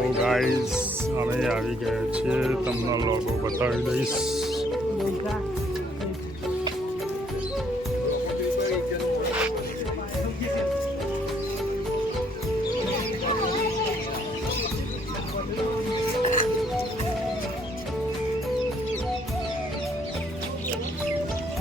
તો ગાઈસ અમે આવી ગયા છીએ. તમને લોકો બતાવી દઈશ.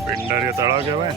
પિંડરિયા તળાવ કહેવાય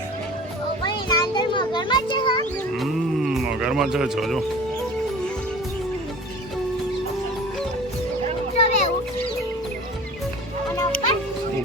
હમ ઘરમાં છે જોજો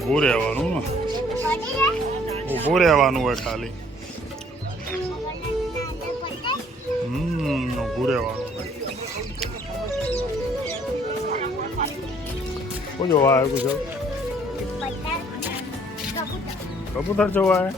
ઊભું રહેવાનું ઊભું રહેવાનું હોય ખાલી. હમ ઊભું રહેવાનું શું જોવા આવ્યું છે કબૂતર જોવા આવ્યા?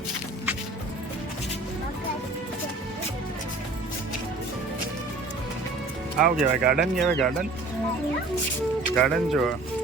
આવું કહેવાય ગાર્ડન કહેવાય ગાર્ડન ગાર્ડન જોવા.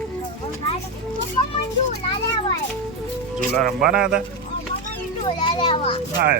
ઝૂલા રમવાના હતા? હા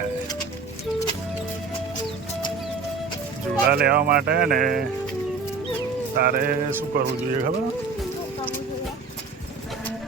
ઝૂલા લેવા માટે ને તારે શું કરવું જોઈએ ખબર?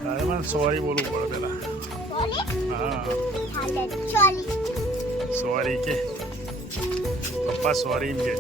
તારે મને સોરી બોલવું પડે પેલા. હા. સોરી કે? પપ્પા સોરી એમ કે.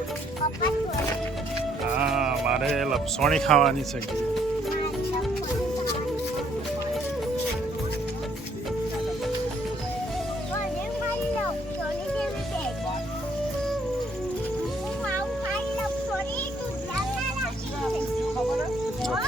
હા મારે લપસોણી ખાવાની છે.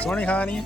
કે લપસોણી ખાવાની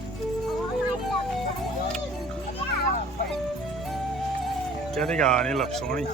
ક્યાંથી ખાવાની લપસોણી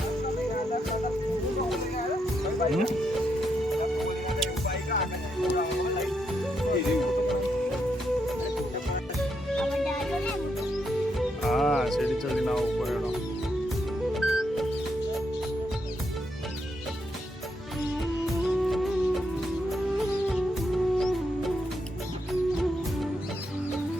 હમ હા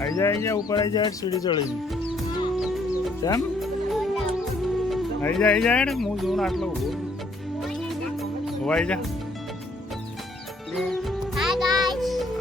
આઈ જાય અહીંયા, ઉપર આઈ જાય, સીડી ચડી કેમ? આઈ જાય આવી જાય હેડ હું જોઉં ને આટલો ઊભો ઊભો જા.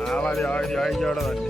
આવા દે આઈ દે આવી જા આવી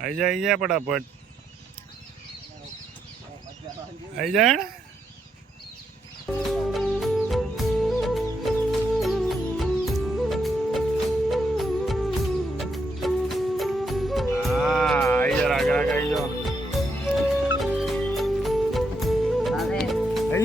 આઈ જા આઈ જા ફટાફટ. આઈ જા હેડ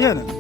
viene.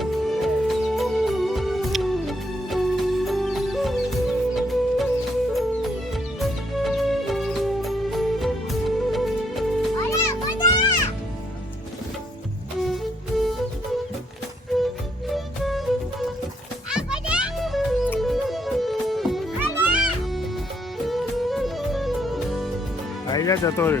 જા જતો રે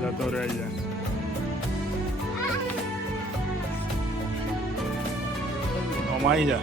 જતો રે આઈ જા આમાં આઈ જા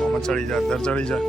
આમાં ચડી જા અંદર ચડી જા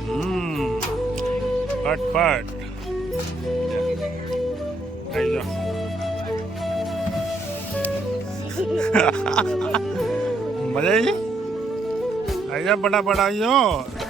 હમ ફટ ફટ આઈ જા મજા આવી આઈ જા ફટાફટ આવી જાઓ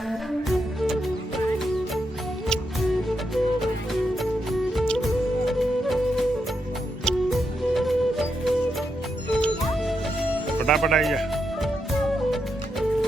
ફટાફટ આવી જા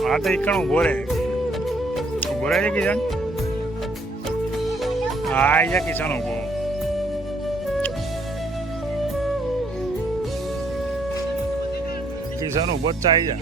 હા તો એકણ ઊભો રહે. ઊભો રહે છે કિશન? હા આવી જા કિસાન ઊભો. કિસાન ઊભો જ ચાઈ જા.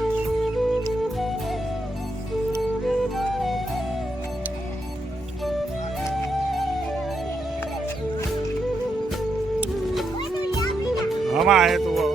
આમાં આવે તું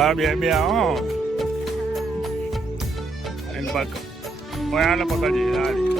Voy bien, bien. Oh. El barco. Voy a darle por allí, dale.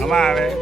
Vamos a ver.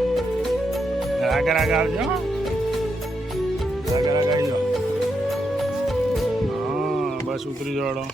¿Será que la yo? ¿Será que la? બસ ઉતરી જવાડો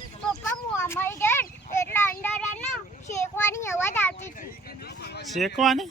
શેકવાની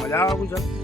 મજા આવતી હતી.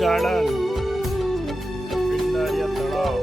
ગાર્ડન. તળાવ.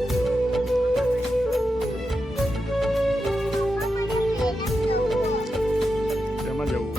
તેમાં જવું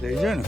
જઈ છે ને.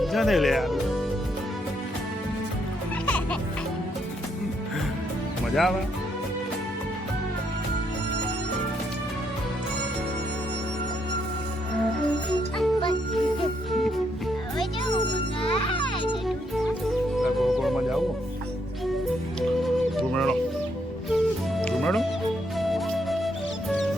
મજા નહીં લે મજા આવે?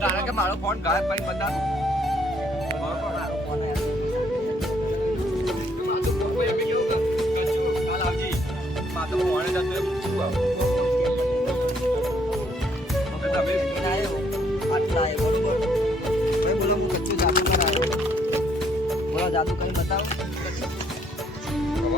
તારા કે મારો ફોન ગાયબ કરી બધા? જાદુ કઈ બતાવો?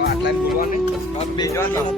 આટલા બોલવાનું? બેસવાનું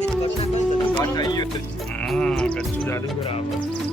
કચ્છું, આવજે. મારો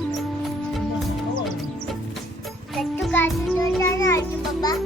બતાવો. હા કચ્છું જાદુગર આવો પપ્પા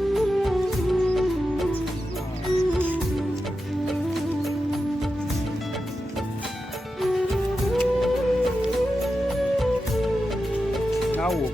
આવું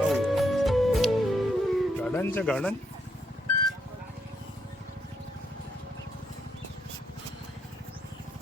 આવું ગાર્ડન છે ગાર્ડન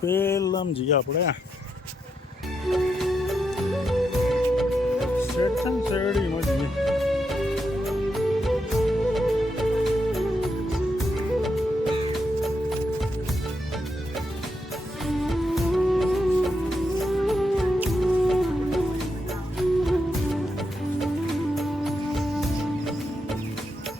પેલમ જઈએ આપણે શેરડીમાં જઈએ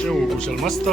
કેવું કુશલ મસ્ત?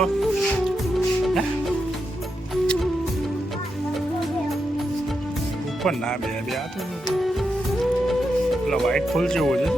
ઉપર ના બે બે આ પેલા વ્હાઈટ ફૂલ જેવો છે.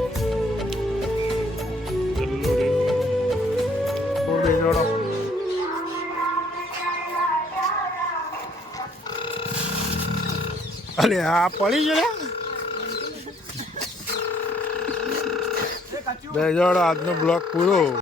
અરે આ પડી છે બે જોડો આજનો બ્લોક પૂરો.